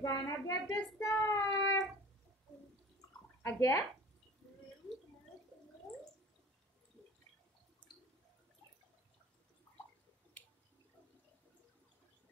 You're gonna get the star. Again?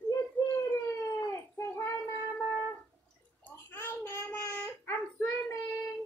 You did it. Say hi, Mama. Hi, Mama. I'm swimming.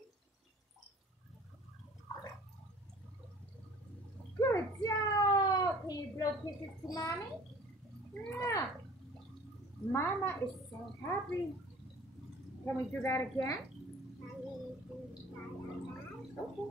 Good job. Can you blow kisses to Mommy? Yeah. Mama is so happy. Can we do that again? Okay.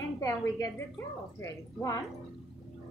And then we get the towels ready. One,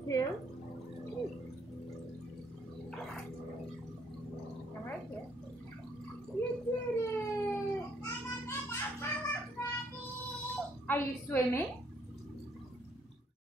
two, three. Come right here. You did it. Are you swimming?